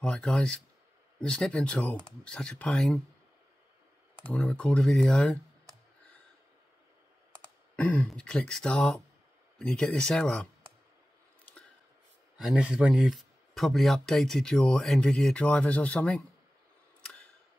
Right guys, the snipping tool, such a pain. You want to record a video, you click start and you get this error. And this is when you've probably updated your NVIDIA drivers or something.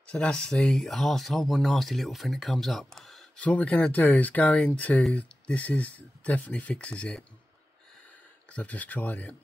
So that's the horrible nasty little thing that comes up. So what we're going to do is go into, this is definitely fixes it. Because I've just tried it.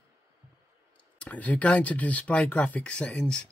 So go into the display graphics settings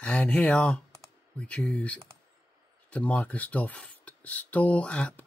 and here we choose the Microsoft Store app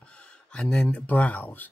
and then browse.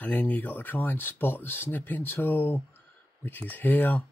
And then you got to try and spot the snipping tool, which is here.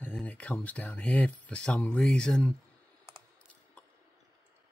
And then it comes down here for some reason.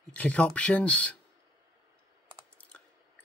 You click options,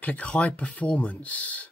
click high performance.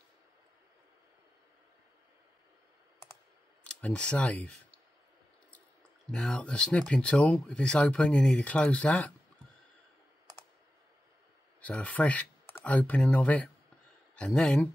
And save. Now the snipping tool, if it's open you need to close that. So a fresh opening of it. And then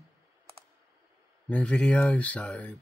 new video so.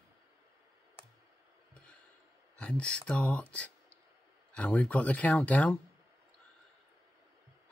And start. And we've got the countdown.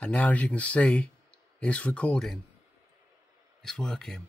And now as you can see it's recording. It's working